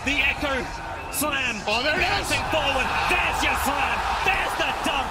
The Echo Slam. Oh, there it is. Bouncing forward. There's your slam. There's the dump.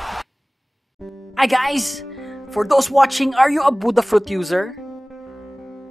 Hi guys! For those watching, are you a Buddha Fruit user?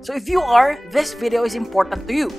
So if you are, this video is important to you.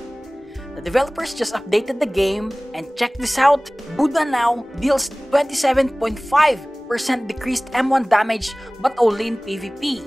The developers just updated the game and check this out, Buddha now deals 27.5% decreased M1 damage but only in PvP.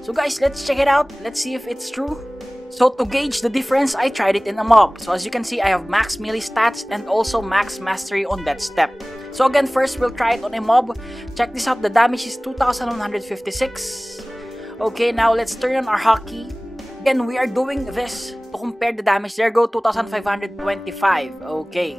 So guys, let's check it out, let's see if it's true. So to gauge the difference, I tried it in a mob. So as you can see, I have max melee stats and also max mastery on that step. So again, first we'll try it on a mob. Check this out, the damage is 2156. Okay, now let's turn on our haki. Again, we are doing this to compare the damage. There go 2525. Okay.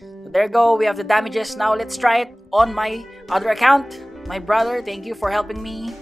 So there go, we have the damages. Now let's try it on my other account. My brother, thank you for helping me.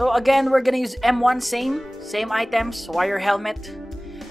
So again, we're gonna use M1 same, same items, wire helmet.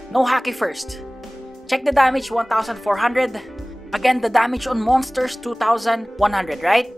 No haki first. Check the damage 1400. Again, the damage on monsters 2100, right?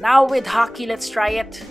Now with haki, let's try it.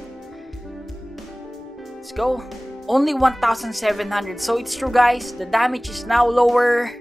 Let's go. Only 1700. So it's true guys, the damage is now lower.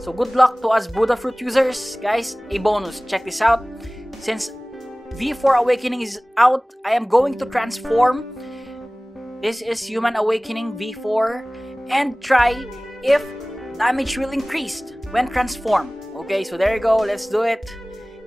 So good luck to us Buddha Fruit users. Guys, a bonus. Check this out. Since V4 Awakening is out, I am going to transform. This is Human Awakening V4 and try if damage will increase when transformed. Okay, so there you go. Let's do it.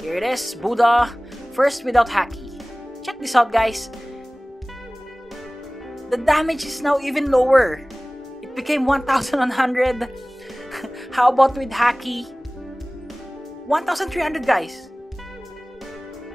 Here it is, Buddha. First without Haki. Check this out, guys. The damage is now even lower. It became 1100. How about with Haki? 1300, guys.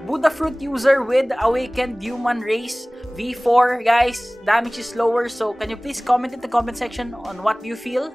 Buddha Fruit user with Awakened Human Race V4, guys. Damage is lower, so can you please comment in the comment section on what you feel?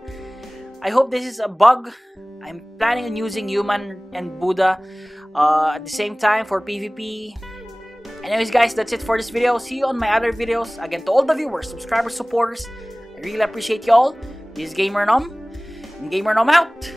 I hope this is a bug. I'm planning on using Human and Buddha uh, at the same time for PvP. Anyways, guys, that's it for this video. See you on my other videos. Again, to all the viewers, subscribers, supporters, I really appreciate y'all. This is Gamer Nom, Gamer Nom out.